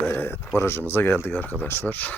Evet barajımıza geldik arkadaşlar.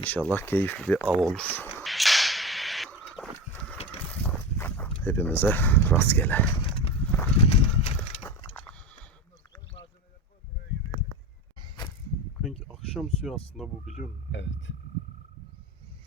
İnşallah keyifli bir av olur. Hepimize rastgele. Kanki akşam suyu aslında bu biliyor musun? Evet.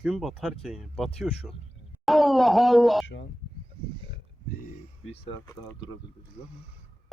Gün batarken yani. Batıyor şu an. Şu an e, bir, bir saat daha durabiliriz ama.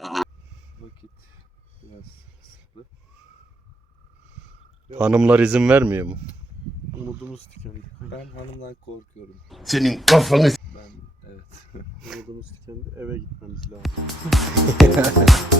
Hanımlar izin vermiyor mu? Umudumuz tükendi. Ben hanımdan korkuyorum. Senin kafanı Ben evet. Umudumuz tükendi. Eve gitmemiz lazım.